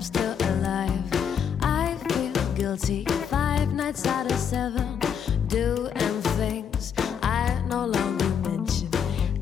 I am still alive. I feel guilty five nights out of seven. Doing things I no longer mention.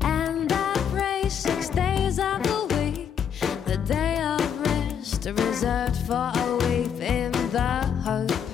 And I pray six days of the week. The day of rest reserved for a weep in the hope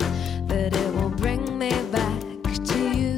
that it will bring me back to you.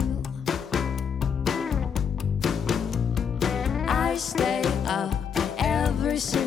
I stay up every single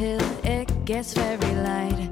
till it gets very light.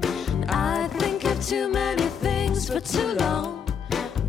I think of too many things for too long,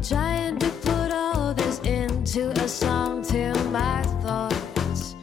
trying to put all this into a song till my thoughts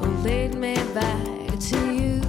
will lead me back to you.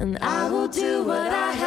And I will do what I have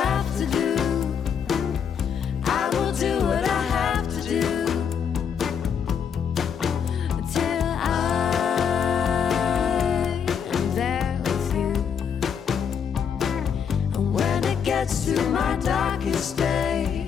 gets to my darkest day,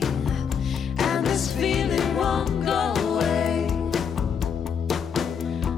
and this feeling won't go away,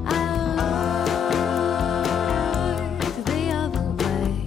I'll look the other way,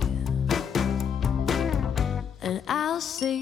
and I'll see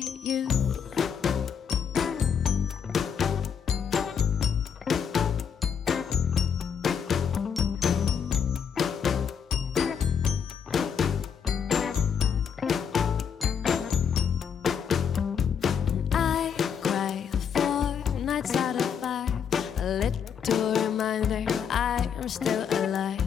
A little reminder I am still alive.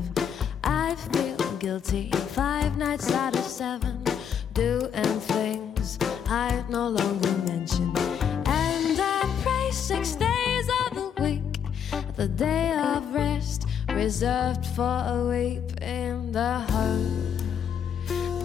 I feel guilty five nights out of seven. Doing things I no longer mention. And I pray six days of the week. The day of rest reserved for a weep in the hope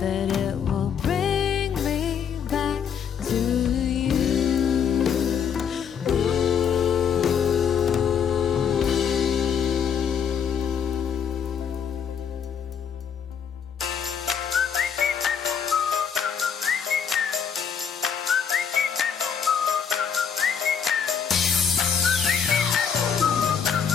that it will